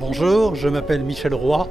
Bonjour, je m'appelle Michel Roy.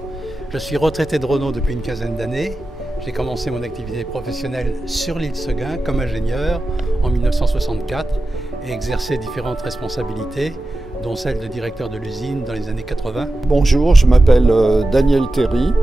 Je suis retraité de Renault depuis une quinzaine d'années. J'ai commencé mon activité professionnelle sur l'île Seguin comme ingénieur en 1964 et exercé différentes responsabilités, dont celle de directeur de l'usine dans les années 80. Bonjour, je m'appelle euh, Daniel Terry.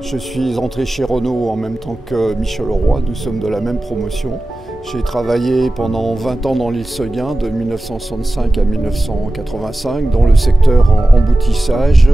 Je suis entré chez Renault en même temps que Michel Roy. Nous sommes de la même promotion. J'ai travaillé pendant 20 ans dans l'île Seguin, de 1965 à 1985, dans le secteur emboutissage,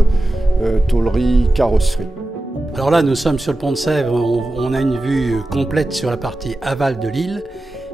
euh, tôlerie, carrosserie. Alors là, nous sommes sur le pont de Sèvres. On, a une vue complète sur la partie aval de l'île,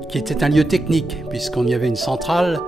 qui était un lieu technique, puisqu'on y avait une centrale,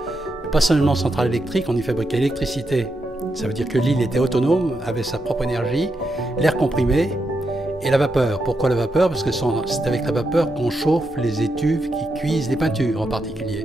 pas seulement centrale électrique, on y fabriquait l'électricité. Ça veut dire que l'île était autonome, avait sa propre énergie, l'air comprimé et la vapeur. Pourquoi la vapeur? Parce que c'est avec la vapeur qu'on chauffe les étuves qui cuisent les peintures en particulier.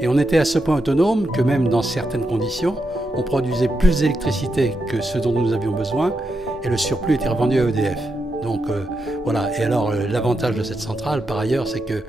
Et on était à ce point autonome que même dans certaines conditions, on produisait plus d'électricité que ce dont nous avions besoin et le surplus était revendu à EDF. Donc euh, voilà, et alors euh, l'avantage de cette centrale par ailleurs, c'est que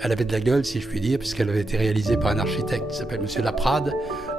elle avait de la gueule, si je puis dire, puisqu'elle avait été réalisée par un architecte qui s'appelle Monsieur Laprade.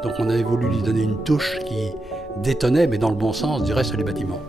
Donc on avait voulu lui donner une touche qui détonnait, mais dans le bon sens, du reste des bâtiments.